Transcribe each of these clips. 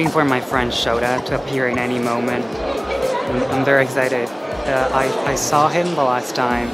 Waiting for my friend Shota to appear in any moment. I'm, I'm very excited. Uh, I, I saw him the last time.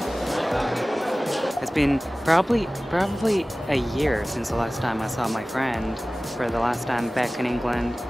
It's been probably probably a year since the last time I saw my friend. For the last time back in England,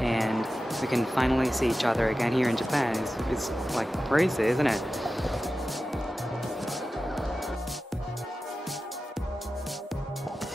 and we can finally see each other again here in Japan. It's, it's like crazy, isn't it?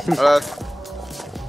Uh,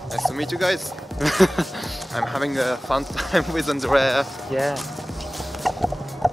nice to meet you guys. I'm having a fun time with Andrea. Yeah,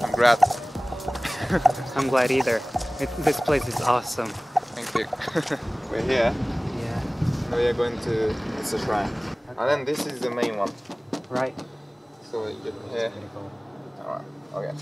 I'm glad. I'm glad either. It, this place is awesome. Thank you. We're here. Yeah, We are going to it's a shrine. And then this is the main one. right. So you get here. Alright, okay.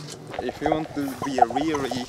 If you want to be a really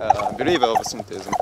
uh, believer of Shintoism,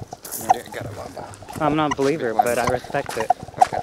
you gotta want that. I'm not a believer, but I respect it. Okay.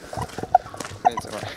It's alright.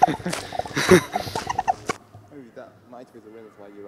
Maybe that might be the reason why you like it.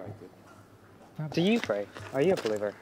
Do you pray? Are you a believer?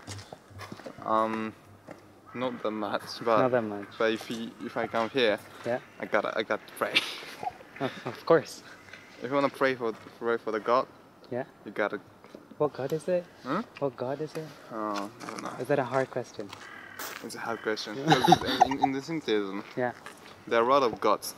Um, not that much, but Not that much. but if you, if I come here, Yeah, I gotta I gotta pray. of, of course. if you wanna pray for pray for the God, Yeah. you gotta. What God is it? Huh? What God is it? Oh, I don't know. Is that a hard question? It's a hard question. In, in the Shintoism, Yeah. there are a lot of gods.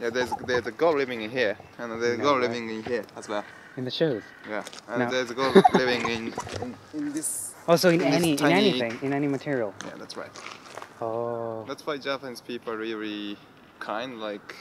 Yeah, there's there's a god living in here, and there's a No god living in here as well. In the shoes. Yeah, and No. there's a god living in, in in this. Also in In any in anything, in any material. Yeah, that's right. Oh. That's why Japanese people are really kind. Like,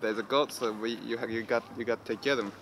there's a god, so we you have you got you got to take care of them.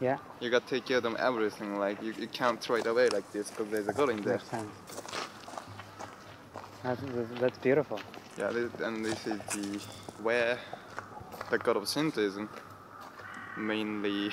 Yeah. You got to take care of them everything. Like you, you can't throw it away like this because there's a god in there. That's, that's beautiful. Yeah, this, and this is the where the god of Shintoism mainly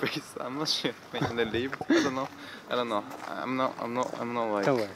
based. I'm not sure. Mainly lived. I don't know. I don't know. I'm not. I'm not. I'm not like. Don't worry.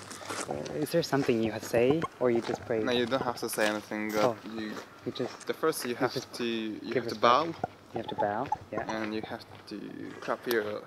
Uh, Is there something you have to say, or you just pray? No, you don't have to say anything. Oh. You, You just the first you have just to you have to bow you have to bow. Yeah. and you have to clap your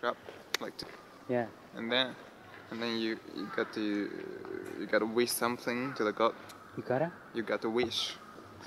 clap like to, Yeah. and then and then you you got to you got to wish something to the god. You gotta. You got to wish.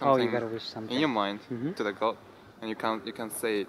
Oh, you gotta wish something. in your mind Mhm. to the god, and you can't you can't say it.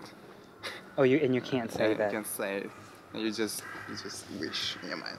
Oh, you and you can't say Yeah, that. You can't say it. And you just you just wish in your mind.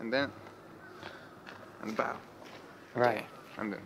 And then and bow. Right. Okay. And then,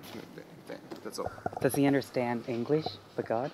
then, that's all. Does he understand English, the God?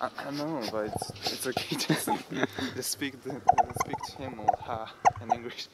I, I don't know, but it's it's okay. Just, just speak the, speak to him or her in English.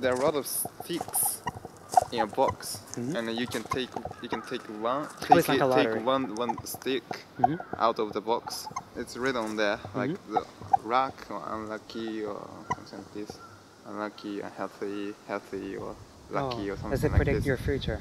There are a lot of sticks in a box, Mhm. and you can take you can take one it's take, like it, a lottery. take one one stick Mhm. out of the box. It's written on there like Mm-hmm. the luck or unlucky or something like this. Unlucky, unhealthy, healthy, or lucky oh. or something Does it like predict this. your future?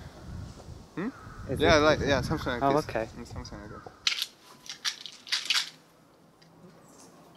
Hmm? Is Yeah, it- like yeah, something like Oh, this. okay. Mm, Something like that.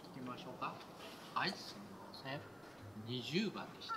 行きましょうかはいすみません20番でした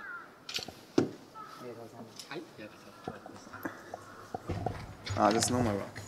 Ah, just normal luck.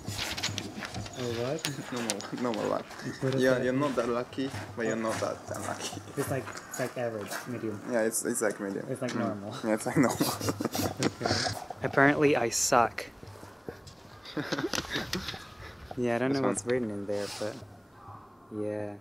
Oh, what? Normal, normal luck. What is You're, that? you're not that lucky, but you're not that unlucky. It's like it's like average, medium. Yeah, it's it's like medium. It's like Mm. normal. Yeah, it's like normal. Apparently, I suck. yeah, I don't know This what's written in there, but yeah.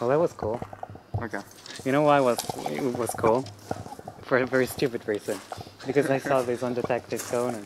Well, that was cool. okay. You know why was it was cool? For a very stupid reason. Because I saw these Detective Conan.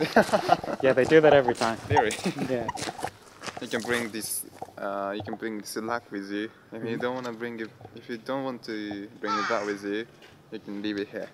yeah, they do that every time. Theory. Yeah. you can bring this. Uh, you can bring this luck with you. If Mm-hmm. you don't want to bring it, if you don't want to bring it back with you, you can leave it here,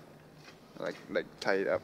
like like tie it up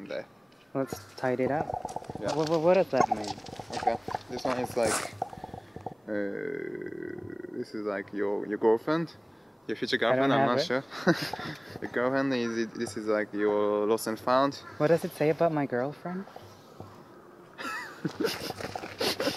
there. Let's tidy it up. Yeah. What, what, what does that mean? Okay. This one is like. Uh, this is like your your girlfriend, your future girlfriend. I'm not it. sure. your girlfriend is it, this is like your lost and found. What does it say about my girlfriend?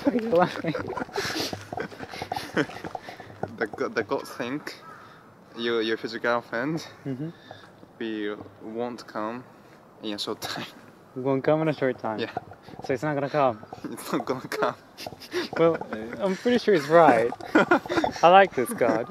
Why are you laughing? The god, the god think your your future girlfriend Mm-hmm. will won't come in a short time. Won't come in a short time. Yeah, So it's not gonna come. it's not gonna come. Well, I'm pretty sure it's right. I like this god.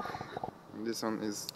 This one is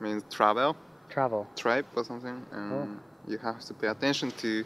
means travel, Travel. Trip or something, and oh. you have to pay attention to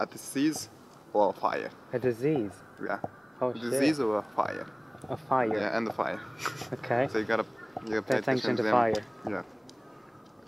a disease or a fire. A disease. Yeah, Oh shit. disease or a fire. A fire. Yeah, and the fire. Okay. So you gotta you gotta pay Pay attention attention to them. fire. Yeah.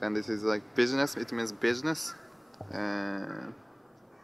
And this is like business. It means business. And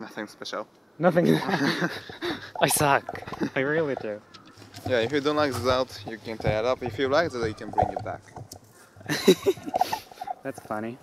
nothing special. Nothing. I suck. I really do. Yeah, if you don't like the result, you can tie it up. If you like it, you can bring it back. That's funny.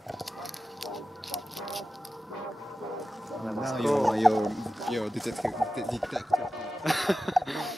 Now you're you're you're detective. detective.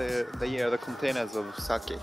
They they the containers of sake.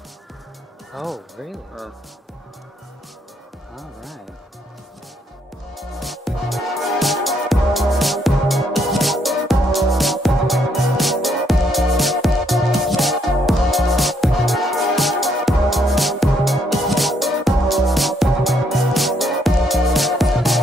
Oh, really? Uh, All right.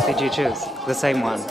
Did you choose the same one?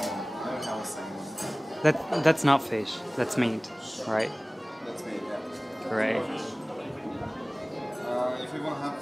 That that's not fish. That's meat, right? that's me. Yeah. Right. Uh, if you want to have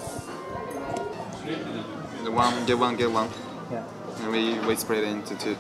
the one, get one, get one, Yeah. and we we split it into two.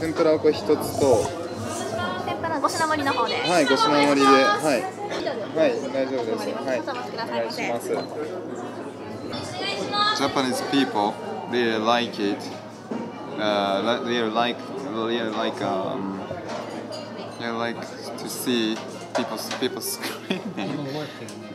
天ぷらをこれ一つと、天ぷら5品盛りの方で。はい、ご品盛りで、はい、はい、大丈夫です。はい、お待ちくだおさいませ。願いします。Japanese people really like it. Uh, li- they like, they like, um, they like to see people, people screaming.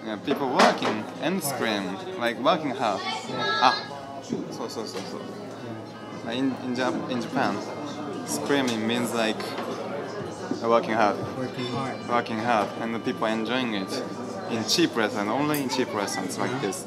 Yeah, people working and scream, like working hard. Ah, so so so so. In in, Jap- in Japan, screaming means like working hard, Working hard. working hard, and the people enjoying it in cheap restaurants, only in cheap restaurants like this.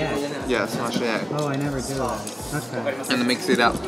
Egg. Yeah, smash the egg Oh, I never do that. Okay. and mix it up. So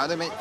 How do mate?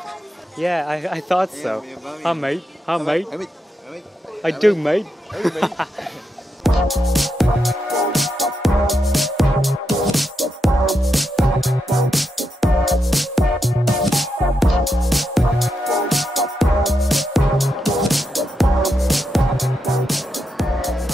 Yeah, I, I thought so. Yeah, yeah, Hi, mate. Hi, mate. How mate? How mate? I do, mate.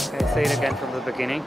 Okay, say it again from the beginning,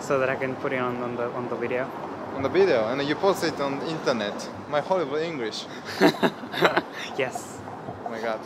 so that I can put it on, on the on the video. On the video, and you post it on internet. My horrible English. yes. Oh my god.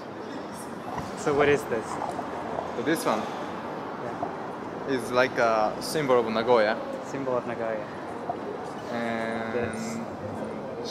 So what is this? So this one is like a symbol of Nagoya, Symbol of Nagoya. and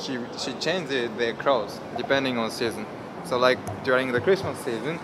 she she changes their clothes depending on season. So like during the Christmas season,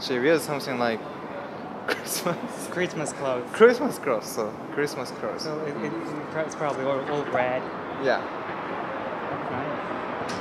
she wears something like Christmas Christmas clothes. Christmas clothes. So Christmas clothes. So it, it, it's probably all, all red. Yeah, Nice.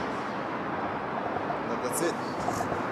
that, that's it.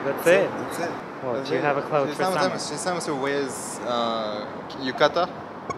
That's it. That's it. Well, That's do you it. have a clothes for summer? She sometimes wears uh, yukata,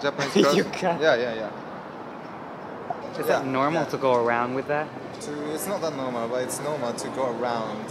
Japanese clothes. Yukata. Yeah, yeah, yeah. Is Yeah, it normal yeah. to go around with that? To, it's not that normal, but it's normal to go around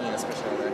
in a special way.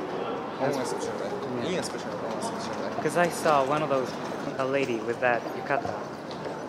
Almost special way. In a special way, almost special way. Because I saw one of those a lady with that yukata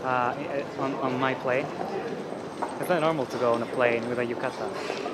uh, on, on my plane. It's not normal to go on a plane with a yukata.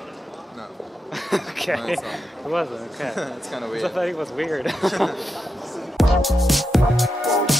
Okay. No, it wasn't, okay. it's kind of weird. I thought it was weird.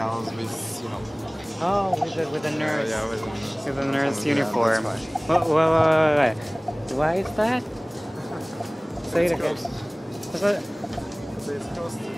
girls with, you know, Oh, with the, with the nurse. yeah, with, With the nurse Yeah, uniform. that's fine. Wait, wait, wait, wait, wait. Why is that? Say it again. it- So it's close to.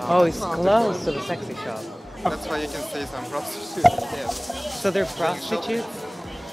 Oh, it's close to the sexy shop. That's why you can see some prostitutes. Yes. So they're prostitutes?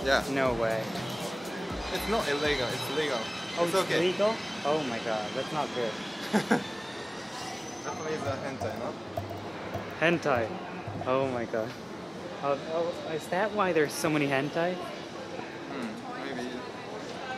Yeah. No way. It's not illegal. It's legal. Oh, it's okay. legal? Oh my god, that's not good. Definitely the hentai, no? Hentai. Oh my god. Oh, is that why there's so many hentai? Hmm. Maybe.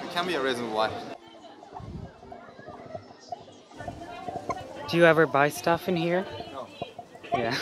It can be a reason why. Do you ever buy stuff in here? No. Yeah.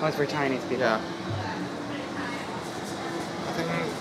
oh, it's for Chinese people. Yeah.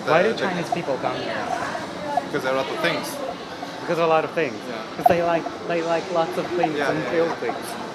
Why do Chinese people come here? Because there are a lot of things. Because of a lot of things. Yeah. Because they like they like lots of things Yeah, and yeah, feel yeah. things.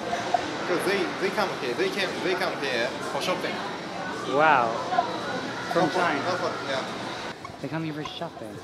Because they, they come here. They came. They come here for shopping. Wow. From Not China. not for- yeah. They come here for shopping.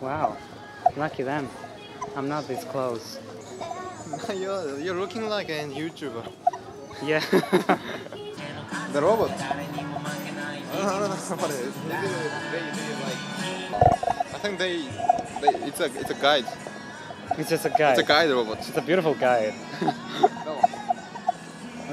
Wow. Lucky them. I'm not this close. you're, you're looking like a YouTuber. Yeah. The robot. I don't know what it is. They, they, they like. I think they, they. It's a it's a guide. it's just a guide. It's a guide robot. It's a beautiful guy.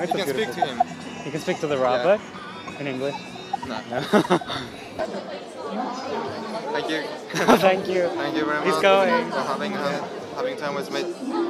You can speak to him. You can speak to the robot in English. No. No. Thank you. Thank you. Thank you very much He's going. for having uh, having time with me.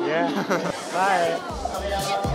Yeah. Bye.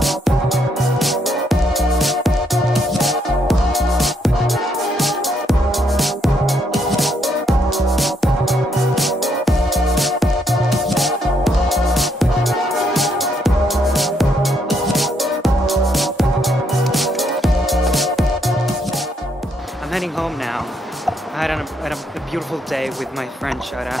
With my friend Shara.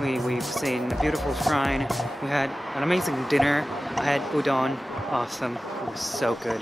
We, we've seen a beautiful shrine. We had an amazing dinner. I had udon. Awesome. It was so good.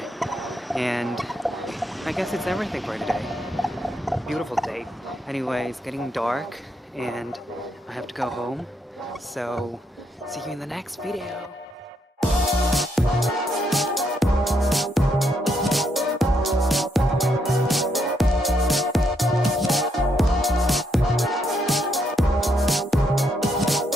And I guess it's everything for today. Beautiful day. Anyway, it's getting dark and I have to go home. So, see you in the next video.